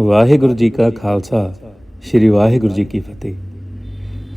ਵਾਹਿਗੁਰੂ ਜੀ ਕਾ ਖਾਲਸਾ, ਸ੍ਰੀ ਵਾਹਿਗੁਰੂ ਜੀ ਕੀ ਫਤਿਹ।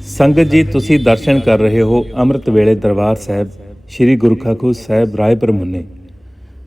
ਸੰਗਤ ਜੀ, ਤੁਸੀਂ ਦਰਸ਼ਨ ਕਰ ਰਹੇ ਹੋ ਅੰਮ੍ਰਿਤ ਵੇਲੇ ਦਰਬਾਰ ਸਾਹਿਬ, ਸ੍ਰੀ ਗੁਰੂ ਖਾਖੂ ਸਾਹਿਬ ਰਾਏਪੁਰ ਮੁੰਨੇ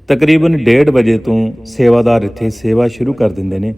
ਤਕਰੀਬਨ 1:30 ਵਜੇ ਤੋਂ ਸੇਵਾਦਾਰ ਇੱਥੇ ਸੇਵਾ ਸ਼ੁਰੂ ਕਰ ਦਿੰਦੇ ਨੇ।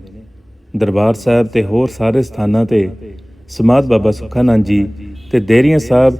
ਦਰਬਾਰ ਸਾਹਿਬ ਤੇ ਹੋਰ ਸਾਰੇ ਸਥਾਨਾਂ ਤੇ ਸਮਾਧ ਬਾਬਾ ਸੁਖਾਨੰਦ ਜੀ ਤੇ ਦੇਰੀਆਂ ਸਾਹਿਬ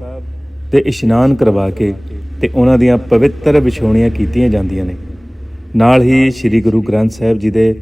ਤੇ ਇਸ਼ਨਾਨ ਕਰਵਾ ਕੇ ਤੇ ਉਹਨਾਂ ਦੀਆਂ ਪਵਿੱਤਰ ਵਿਛੋਣੀਆਂ ਕੀਤੀਆਂ ਜਾਂਦੀਆਂ ਨੇ। ਨਾਲ ਹੀ ਸ੍ਰੀ ਗੁਰੂ ਗ੍ਰੰਥ ਸਾਹਿਬ ਜੀ ਦੇ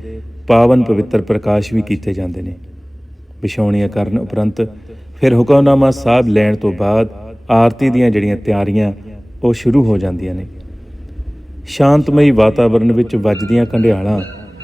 ਪਾਵਨ ਪਵਿੱਤਰ ਪ੍ਰਕਾਸ਼ ਵੀ ਕੀਤੇ ਜਾਂਦੇ ਨੇ। ਵਿਛਾਉਣੀਆਂ ਕਰਨ ਉਪਰੰਤ ਫਿਰ ਹੁਕਮਨਾਮਾ ਸਾਹਿਬ ਲੈਣ ਤੋਂ ਬਾਅਦ ਆਰਤੀ ਦੀਆਂ ਜਿਹੜੀਆਂ ਤਿਆਰੀਆਂ, ਉਹ ਸ਼ੁਰੂ ਹੋ ਜਾਂਦੀਆਂ ਨੇ। ਸ਼ਾਂਤਮਈ ਵਾਤਾਵਰਣ ਵਿੱਚ ਵੱਜਦੀਆਂ ਕੰਡਿਆਲਾਂ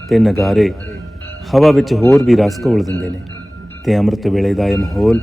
ਤੇ ਨਗਾਰੇ ਹਵਾ ਵਿੱਚ ਹੋਰ ਵੀ ਰਸ ਘੋਲ ਦਿੰਦੇ ਨੇ ਤੇ ਅੰਮ੍ਰਿਤ ਵੇਲੇ ਦਾ ਇਹ ਮਾਹੌਲ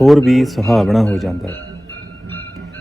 ਹੋਰ ਵੀ ਸੁਹਾਵਣਾ ਹੋ ਜਾਂਦਾ ਹੈ।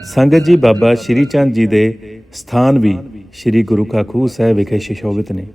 ਸੰਗਤ ਜੀ ਬਾਬਾ ਸ਼੍ਰੀ ਚੰਦ ਜੀ ਦੇ ਸਥਾਨ ਵੀ ਸ਼੍ਰੀ ਗੁਰੂ ਕਾ ਖੂਹ ਸਾਹਿਬ ਵਿਖੇ ਸ਼ਿਸ਼ੋਭਿਤ ਨੇ।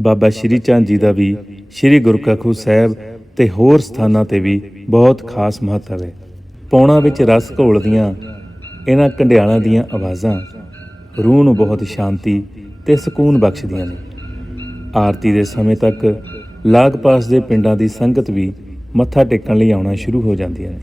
ਬਾਬਾ ਸ਼੍ਰੀ ਚੰਦ ਜੀ ਦਾ ਵੀ, ਸ਼੍ਰੀ ਗੁਰੂ ਸਾਹਿਬ ਤੇ ਹੋਰ ਸਥਾਨਾਂ ਤੇ ਵੀ ਬਹੁਤ ਖਾਸ ਮਹੱਤਵ ਹੈ। ਪੌਣਾ ਵਿੱਚ ਰਸ ਘੋਲਦੀਆਂ ਇਹਨਾਂ ਕੰਡਿਆਲਾਂ ਦੀਆਂ ਆਵਾਜ਼ਾਂ ਰੂਹ ਨੂੰ ਬਹੁਤ ਸ਼ਾਂਤੀ ਤੇ ਸਕੂਨ ਬਖਸ਼ਦੀਆਂ ਨੇ। ਆਰਤੀ ਦੇ ਸਮੇਂ ਤੱਕ ਲਾਗ-ਪਾਸ ਦੇ ਪਿੰਡਾਂ ਦੀ ਸੰਗਤ ਵੀ ਮੱਥਾ ਟੇਕਣ ਲਈ ਆਉਣਾ ਸ਼ੁਰੂ ਹੋ ਜਾਂਦੀਆਂ ਨੇ।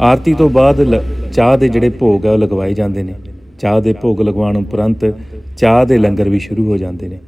ਆਰਤੀ ਤੋਂ ਬਾਅਦ ਲ- ਚਾਹ ਦੇ ਜਿਹੜੇ ਭੋਗ ਆ ਉਹ ਲਗਵਾਏ ਜਾਂਦੇ ਨੇ। ਚਾਹ ਦੇ ਭੋਗ ਲਗਵਾਉਣ ਉਪਰੰਤ ਚਾਹ ਦੇ ਲੰਗਰ ਵੀ ਸ਼ੁਰੂ ਹੋ ਜਾਂਦੇ ਨੇ।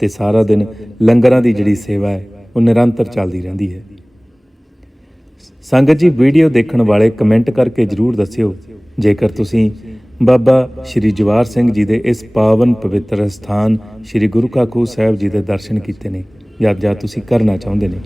ਤੇ ਸਾਰਾ ਦਿਨ ਲੰਗਰਾਂ ਦੀ ਜਿਹੜੀ ਸੇਵਾ ਹੈ, ਉਹ ਨਿਰੰਤਰ ਚੱਲਦੀ ਰਹਿੰਦੀ ਹੈ। ਸੰਗਤ ਜੀ, ਵੀਡੀਓ ਦੇਖਣ ਵਾਲੇ ਕਮੈਂਟ ਕਰਕੇ ਜਰੂਰ ਦੱਸਿਓ। ਜੇਕਰ ਤੁਸੀਂ ਬਾਬਾ ਸ਼੍ਰੀ ਜਵਾਰ ਸਿੰਘ ਜੀ ਦੇ ਇਸ ਪਾਵਨ ਪਵਿੱਤਰ ਸਥਾਨ ਸ਼੍ਰੀ ਗੁਰੂ ਕਾ ਖੂਹ ਸਾਹਿਬ ਜੀ ਦੇ ਦਰਸ਼ਨ ਕੀਤੇ ਨੇ, ਜਾਂ ਜਾਂ ਤੁਸੀਂ ਕਰਨਾ ਚਾਹੁੰਦੇ ਨੇ।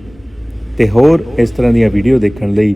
ਤੇ ਹੋਰ ਇਸ ਤਰ੍ਹਾਂ ਦੀਆਂ ਵੀਡੀਓ ਦੇਖਣ ਲਈ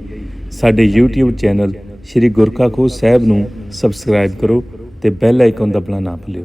ਸਾਡੇ YouTube ਚੈਨਲ ਸ਼੍ਰੀ ਗੁਰਕਾ ਖੂਹ ਸਾਹਿਬ ਨੂੰ ਸਬਸਕ੍ਰਾਈਬ ਕਰੋ ਤੇ ਬੈਲ ਆਈਕਨ ਦਬਣਾ ਨਾ ਭੁੱਲਿਓ।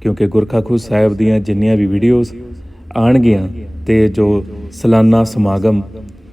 ਕਿਉਂਕਿ ਗੁਰਖਾ ਖੂਹ ਸਾਹਿਬ ਦੀਆਂ ਜਿੰਨੀਆਂ ਵੀ ਵੀਡੀਓਜ਼ ਆਣਗੀਆਂ ਤੇ ਜੋ ਸਾਲਾਨਾ ਸਮਾਗਮ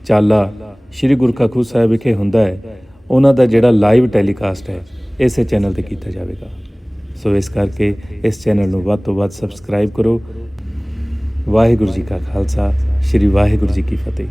ਚਾਲਾ ਸ਼੍ਰੀ ਗੁਰਖਾ ਖੂਹ ਸਾਹਿਬ ਵਿਖੇ ਹੁੰਦਾ ਹੈ, ਉਹਨਾਂ ਦਾ ਜਿਹੜਾ ਲਾਈਵ ਟੈਲੀਕਾਸਟ ਹੈ, ਇਸੇ ਚੈਨਲ ਤੇ ਕੀਤਾ ਜਾਵੇਗਾ। ਸੋ ਇਸ ਕਰਕੇ ਇਸ ਚੈਨਲ ਨੂੰ ਵੱਧ ਤੋਂ ਵੱਧ ਸਬਸਕ੍ਰਾਈਬ ਕਰੋ। ਵਾਹਿਗੁਰੂ ਜੀ ਕਾ ਖਾਲਸਾ, ਸ੍ਰੀ ਵਾਹਿਗੁਰੂ ਜੀ ਕੀ ਫਤਿਹ।